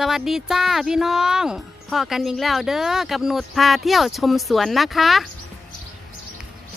สวัสดีจ้าพี่น้องพอกันอีกแล้วเด้อกับหนุดพาเที่ยวชมสวนนะคะ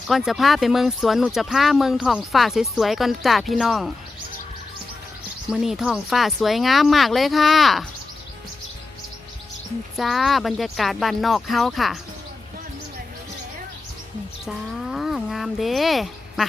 ก่อนจะพาไปเมืองสวนหนูจะพาเมืองท้องฟ้าสวยๆก่อนจ้าพี่น้องมื่อนี้ท้องฟ้าสวยงามมากเลยค่ะนี่จ้าบรรยากาศบ้านนอกเฮาค่ะนี่จ้างามเด้มา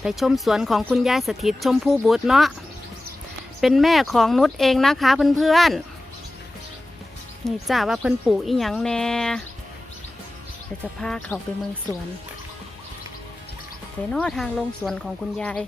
ไปชมสวนของคุณยายสถิตชมพูบุตรเนาะ เป็นแม่ของนุชเองนะคะเพื่อนๆนี่จ้าว่าเพิ่นปลูกอีหยังแน่เดี๋ยวจะพาเขาไปเมืองสวนไปนอทางลงสวนของคุณยาย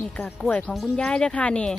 นี่กากล้วยของคุณยายเด้วยค่ะนี่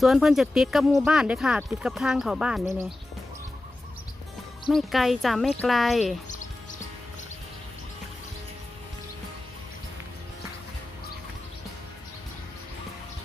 สวนเพิ่นจะติดกับหมู่บ้านเด้อค่ะ ติดกับทางเขาบ้านนี่นี่ ไม่ไกลจ้ะไม่ไกล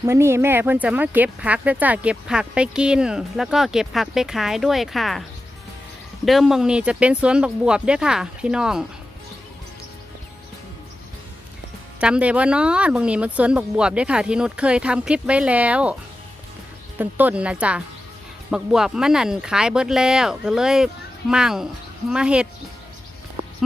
เมื่อนี้แม่เพิ่นจะมาเก็บผักแล้วจ้ะเก็บผักไปกิน แล้วก็เก็บผักไปขายด้วยค่ะ เดิมหมองนี้จะเป็นสวนบักบวบเด้อค่ะ พี่น้องจำได้บ่นอนบางนี้มันสวนบักบวบด้อค่ะ ที่นุชเคยทำคลิปไว้แล้วต้นๆนะจ้ะบักบวบมันนั่นขายเบิดแล้วก็เลย มั่งมาเห็ด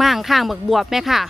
มั่งข้างบักบวบแม่ค่ะ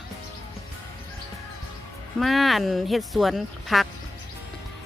ม่านเห็ดสวนผัก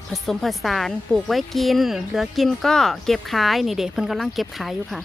ผสมผสานปลูกไว้กิน เหลือกินก็เก็บขายนี่เด็กเพิ่นกำลังเก็บขายอยู่ค่ะ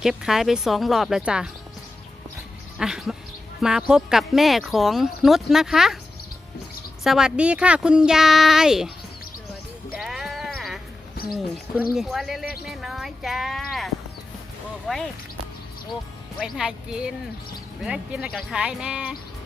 เก็บขายไปสองรอบแล้วจ้ะอะมามาพบกับแม่ของนุชนะคะ สวัสดีค่ะคุณยาย สวัสดีจ้านี่คุณยายครัวเล็กๆน้อยๆจ้าปลูก ไว้ปลูกไว้ทายกินเหลือกินแล้วก็ขายแน่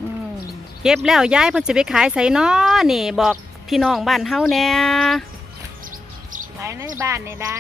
อืมเก็บแล้วย้ายเพิ่นจะไปขายใส่น้อนี่ บอกพี่น้องบ้านเฮาแหน่ขายในบ้านนี่ละ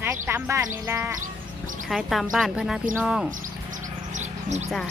ขายตามบ้านนี่ละขายตามบ้านพะนะพี่น้องนี่จ้า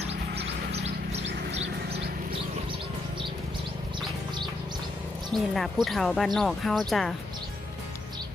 นี่ล่ะผู้เฒ่าบ้านนอกเฮาจ้า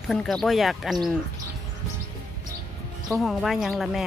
เพิ่นก็บ่อยากอัน เขาห้องว่ายังละแม่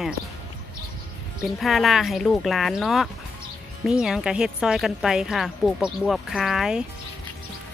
เป็นผ้าล่าให้ลูกหลานเนาะมีหยังก็เฮ็ดซอยกันไปค่ะ ปลูกบักบวบขาย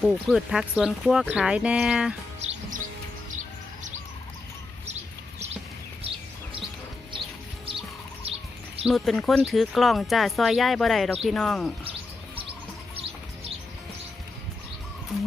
ปลูกพืชผักสวนครัวขายแน่นุดเป็นคนถือกล่องจ้าซอยย่ายบ่ได้ดอกพี่น้อง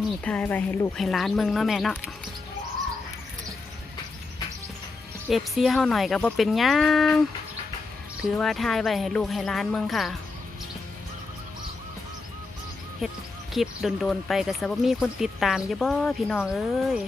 นี่ทายไว้ให้ลูกให้หล้านมึงเนาะแม่เนาะ เอฟซีเฮาหน่อยก็บ่เป็นย่างถือว่าทายไว้ให้ลูกให้ล้านเมืองค่ะเฮ็ดคลิปโดนๆไปก็สบ่มีคนติดตามอยู่บ่พี่น้องเอ้ย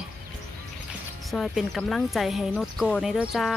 ซอยเป็นกำลังใจให้นดโกในเด้อจ้า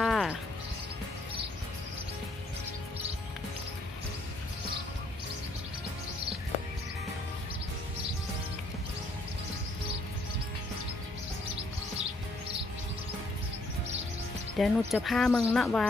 เดี๋ยวหนุจะพาเมืองนะว่า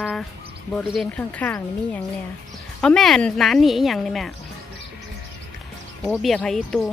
บริเวณข้างๆนี่มีอย่างเนี่ยเอาแม่นร้านนี้อีหยังนี่แม่โอ้เบียร์ไผ่อีตู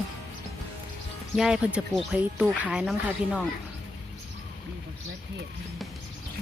ยายเพิ่นจะปลูกไผ่อีตูขายน้ำค่ะพี่น้องมีมะเขือเทศ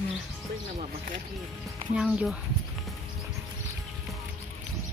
นะเบิ่งระบบมะเขือเทศย่างอยู่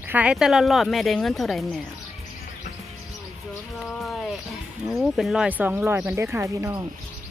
ขายแต่ละรอบแม่ได้เงินเท่าไหร่แม่สองร้อยโอ้เป็นร้อยสองร้อยมันได้อค่ะพี่น้องสิ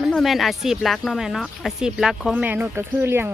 มันบ่แมนอาชีพหลักเนาะแม่เนาะอาชีพหลักของแม่นุชก็คือเลี้ยง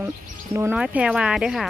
หนูน้อยแพรวาเด้ค่ะ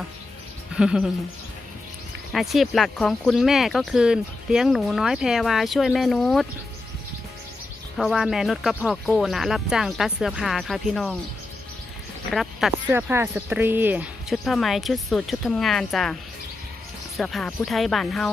อาชีพหลักของคุณแม่ก็คือเลี้ยงหนูน้อยแพรวาช่วยแม่นุชเพราะว่าแม่นุชกับพ่อโกนะรับจ้างตัดเสื้อผ้าค่ะพี่น้อง รับตัดเสื้อผ้าสตรี ชุดผ้าไหมชุดสูทชุดทำงานจ้ะเสื้อผ้าผู้ไทยบ้านเฮา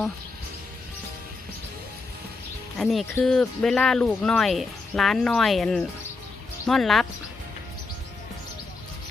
อันนี้คือเวลาลูกหน่อยร้านหน่อยอัน ม่อนรับ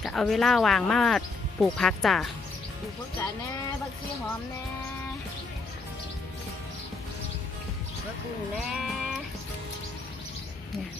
ก็เอาเวลาว่างมาปลูกผักจ้ะปลูกผักกาดแน่บักชีหอมแน่บักกุ้งแน่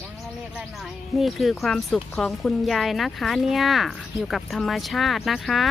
ยังละเล็กละหน่อยนี่คือความสุขของคุณยายนะคะเนี่ย อยู่กับธรรมชาตินะคะ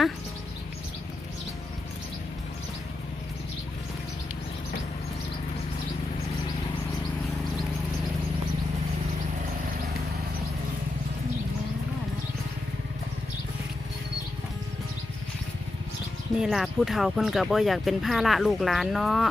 นนี่ล่ะผู้เฒ่าเพิ่นก็บ่อยากเป็นภาระลูกหลานเนาะ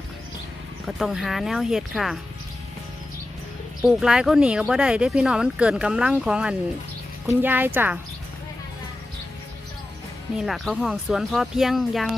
ก็ต้องหาแนวเฮ็ดค่ะ ปลูกหลายก็หนีก็บ่ได้เด้พี่น้องมันเกินกำลังของอันคุณยายจ้ะนี่ล่ะเขาห้องสวนพอเพียงอยัง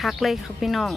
คักเลยครับพี่น้อง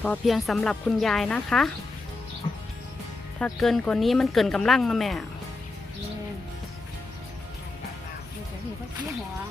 พอเพียงสำหรับคุณยายนะคะ ถ้าเกินกว่านี้มันเกินกำลังนะแม่นี่นี่ก็มีพักชีหอม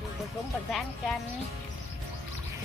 อืมผสมประสานกัน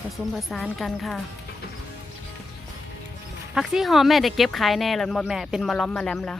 ผสมผสานกันค่ะ ผักซี่หอมแม่ได้เก็บขายแน่แล้วบ่แม่เป็นมะล้อมมาแลมแล้ว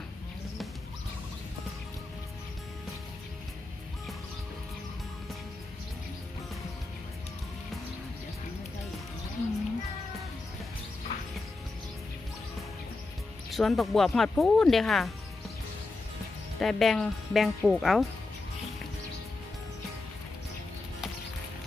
สวนบักบวบหอดพูนเด้อค่ะ แต่แบ่งแบ่งปลูกเอา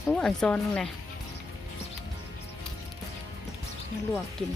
โอ้อันซอนนึงไงมาลวกกิน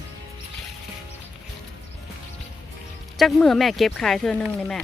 จักมือแม่เก็บขายเธอนึงนี่แม่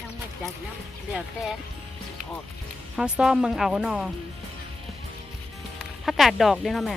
ยังมาจัดน้ำเดี๋ยวแต่ออกเฮาซ่อมเมืองเอาเนอผักกาดดอกเด้เนาะแม่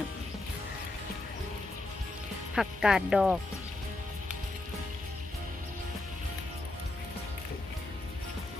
ผักกาดดอก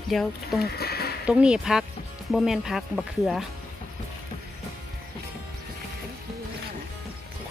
เดี๋ยวตรงตรงนี้พักโบแมนพักบักเขือ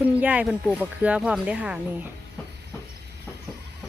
คุณยายเพิ่นปลูกบักเขือพร้อมเด้ค่ะนี่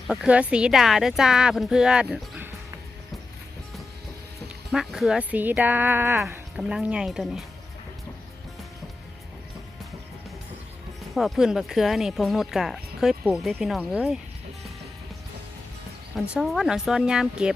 บักเขือสีดาเด้อจ้าเพื่อนๆมะเขือสีดากำลังใหญ่ตัวนี้พราะพื้นบักเขือนี่พงนุดกะเคยปลูกได้อพี่น้องเอ้ยอ่อนซ้อนอ่อนซ้อนยามเก็บ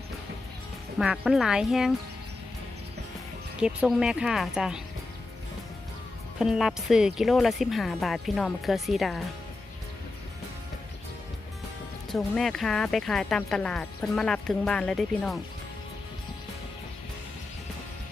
หมากมันหลายแห้งเก็บทรงแม่ค่ะจ้ะ พิ่นรับซื้อกิโลละสิบห้าบาท พี่น้องมะเขือสีดาส่งแม่ค้าไปขายตามตลาดเพิ่นมารับถึงบ้านแล้วได้พี่น้อง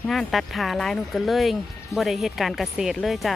งานตัดผ่าลายนุดก็เลยบ่ได้เหตุการเกษตรเลยจ้ะ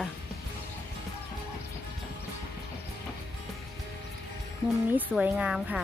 มุมนี้สวยงามค่ะ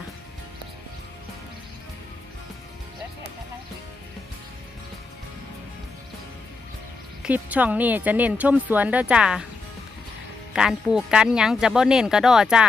ลิปช่องนี้จะเน้นชมสวนเด้อจ้าการปลูกกันยังจะบ่เน้นกระดอจ้า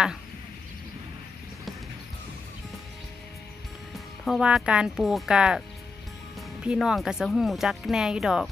เพราะว่าการปลูกกับพี่น้องกับสหูจักแน่อยู่ดอก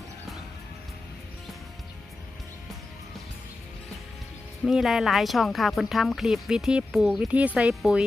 มีหลายๆ ช่องค่ะคนทำคลิปวิธีปลูกวิธีใส่ปุ๋ย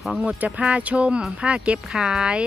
ของหนุดจะผ้าชมผ้าเก็บขาย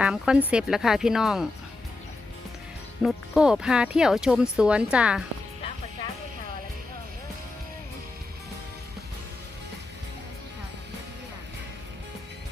ตามคอนเซปต์แล้วค่ะพี่น้อง นุดโก้พาเที่ยวชมสวนจ้า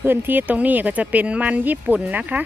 พื้นที่ตรงนี้ก็จะเป็นมันญี่ปุ่นนะคะ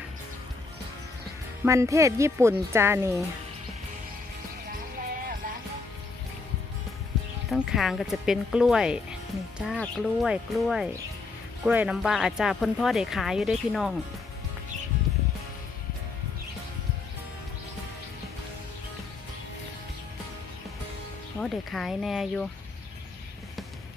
มันเทศญี่ปุ่นจานี่ทั้งขางก็จะเป็นกล้วยนี่จ้ากล้วยกล้วย กล้วยน้ำว้าอาจารย์พ่นพ่อได้ขายอยู่ด้อพี่น้อง เด็กขายแน่อยู่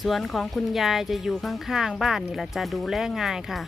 สวนของคุณยายจะอยู่ข้างๆบ้านนี่แหละจะดูแลง่ายค่ะ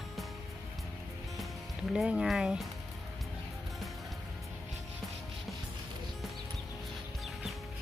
ดูแลง่าย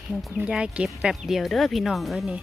มันคุณยายเก็บแป๊บเดียวเด้อพี่น้องเอ้ยนี่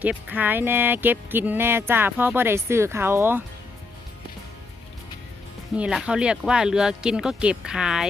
เก็บขายแน่ เก็บกินแน่จ้าพ่อบ่ได้ซื้อเขา นี่แหละเขาเรียกว่าเหลือกินก็เก็บขาย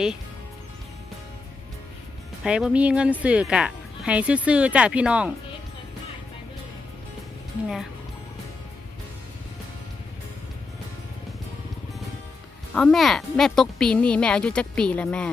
ไผบ่มีเงินซื้อกะให้ซื้อๆจ้าพี่น้องนี่ไงเอาแม่ แม่ตกปีนี่แม่อายุจักปีแล้วแม่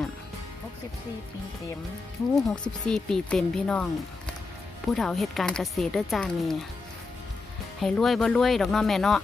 หกสิบสี่ปีเต็มโอ้หกสิบสี่ปีเต็มพี่น้อง ผู้เฒ่าเหตุการณ์เกษตรเด้อจ้านี่ให้รวยบ่รวยดอกเนาะแม่เนาะ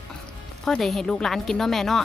พ่อได้ให้ลูกหลานกินเนาะแม่เนาะ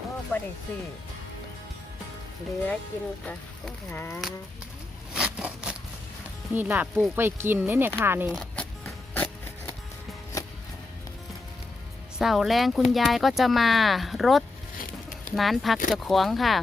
โอ้บ่ได้ซื้อ เหลือกินกะต้องหานี่ล่ะปลูกไว้กินเนี่ยเนี่ยค่ะนี่เสาแรงคุณยายก็จะมารดน้านพักเจ้าของค่ะ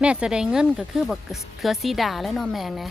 แม่จะได้เงินก็คือบอกเขือซีดาแล้วเนาะแม่เนี่ย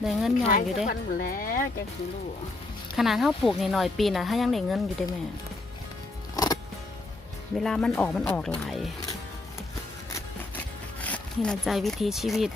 ได้เงินหน่อยอยู่เด้ขายทุกวันแล้วจะสิรู้ขนาดเท่าปลูกนี่หน่อยปีนะถ้ายังได้เงินอยู่เด้แม่ เวลามันออกมันออกหลาย นี่นะใจวิถีชีวิต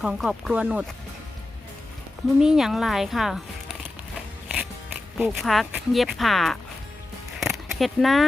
ของครอบครัวหนุดมุมีอย่างหลายค่ะ ปลูกพัก เย็บผ้าเห็ดหน้า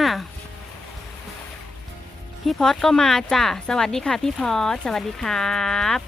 พี่พอดก็มาจ้ะ สวัสดีค่ะ พี่พอดสวัสดีครับ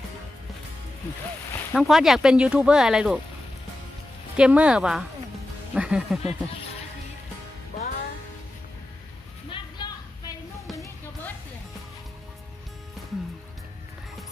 น้องพอดอยากเป็นยูทูบเบอร์อะไรลูก เกมเมอร์ป่ะ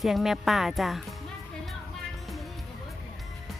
สียงแม่ป่าจ้ะ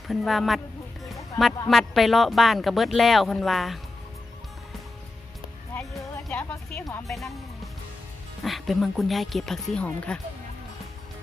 เพิ่นว่ามัดมัดมัดไปเลาะบ้านกับเบิดแล้วเพิ่นว่าอายุจะพักสีหอมไปนั่งอะไปเมืองคุณยายเก็บผักซีหอมค่ะ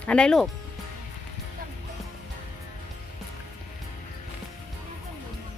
อันใดลูก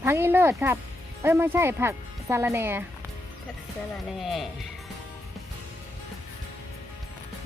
ผักอีเลิศครับ เอ้ยไม่ใช่ผักสาระแหน่พักสะละแหน่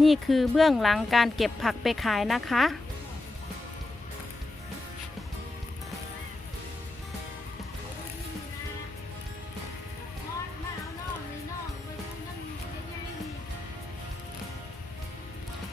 นี่คือเบื้องหลังการเก็บผักไปขายนะคะ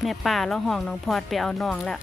แม่ป่าแล้วห้องน้องพอดไปเอาน้องแล้ว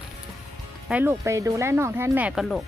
ไปลูกไปดูแลน้องแทนแม่ก่อนลูก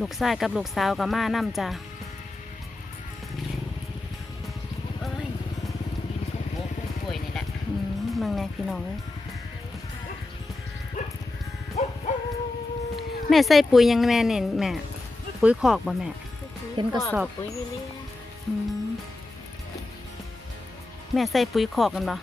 ลูกชายกับลูกสาวกับมานํจ้ะ น้องเอ้ยแม่ใส่ปุ๋ยยังแม่เน้นแม่ ปุ๋ยคอกบ่แม่ เห็นกระสอบ ปุ๋ยยูเรียอืมแม่ใส่ปุ๋ยคอกกันบ่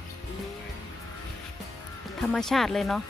ธรรมชาติเลยเนาะ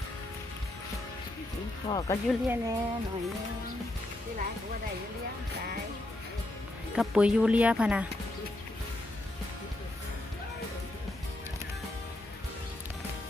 พ่อก็ยูเรียแน่หน่อยนึงที่ร้านก็ว่าได้ยูเรียตายกับปุ๋ยยูเรียพะนะ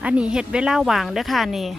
อันนี้เห็ดเวลาว่างเด้อค่ะนี่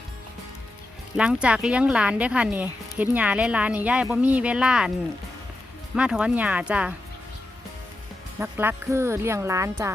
หลังจากเลี้ยงหลานเด้อค่ะนี่ เห็นหญ้าหลายๆนี่ยายบ่มีเวลามาถอนหญ้าจ้ะลักๆคือเลี้ยงหลานจ้ะ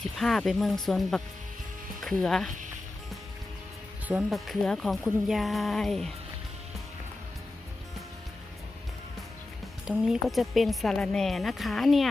สิพาไปเมืองสวนบักเขือ สวนบักเขือของคุณยาย ตรงนี้ก็จะเป็นสาระแหน่นะคะเนี่ย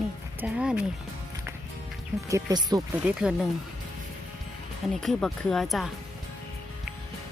นี่จ้า นี่มันเก็บไปสุกไปได้เธอหนึ่ง อันนี้คือบักเขือจ้ะ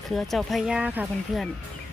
เขือเจ้าพระยาค่ะเพื่อนๆ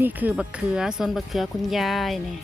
นี่คือบักเขือสวนบักเขือคุณยายเนี่ย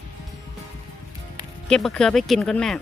เก็บบักเขือไปกินก่อนแม่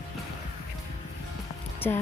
จ้า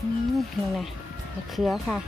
อืมนี่ไงบักเขือค่ะ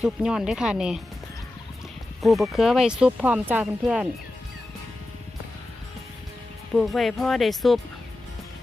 ซุปย่อนด้วยค่ะเนี่ยปลูกบะเขือไว้ซุปพร้อมจ้าเพื่อนๆปลูกไว้พ่อได้ซุป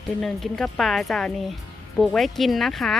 เป็นหนึ่งกินกับปลาจ้านี่ปลูกไว้กินนะคะ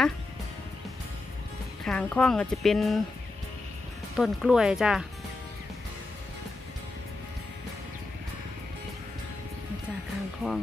ขางข้องก็จะเป็นต้นกล้วยจ้าจ้าขางข้อง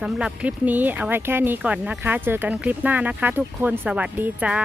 สำหรับคลิปนี้เอาไว้แค่นี้ก่อนนะคะ เจอกันคลิปหน้านะคะ ทุกคนสวัสดีจ้า